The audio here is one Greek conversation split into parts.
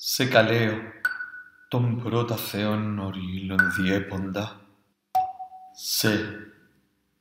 Σε καλέω, τον πρώτα Θεόν ορίλων διέποντα, σε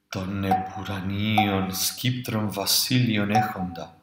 τον επουρανίων σκύπτρων βασίλειων έχοντα,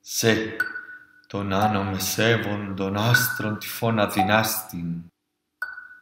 σε τον άνω μεσεύων άστρων τυφώνα δυνάστην,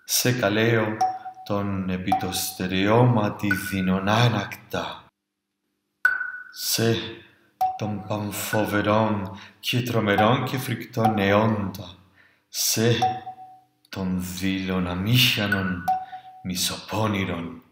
σε καλέω τον επί το στερεώματι άνακτα, σε των πανφοβερών και τρομερών και φρικτών αιώντα, σε των δήλων αμύχιανων μισοπώνηρων,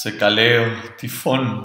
σε καλέω τυφών,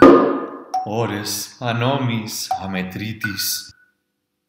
ώρες ανώμης αμετρήτης,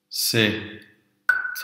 σε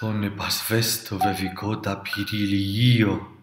τον επασβέστο βεβικό πυριλιγείο,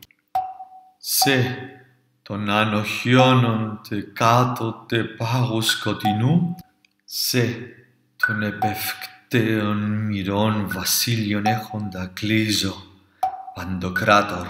σε των ανοχιώνων τε κάτω τε πάγου σκοτεινού, σε των επευκταίων μοιρών βασίλειων έχοντα κλείζω, παντοκράτορ,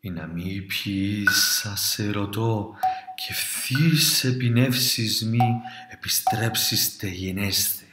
ή να μη ποιήσα σε ρωτώ και ευθύς επινεύσεις μη επιστρέψεις γενέστε.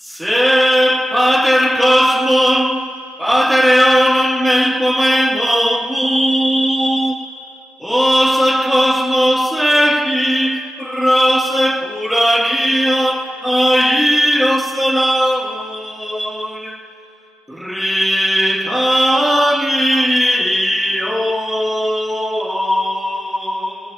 Six.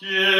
Yeah.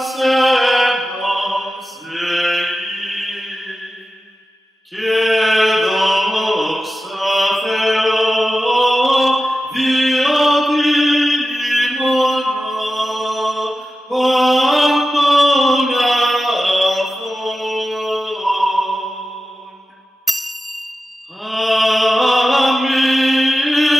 Sir.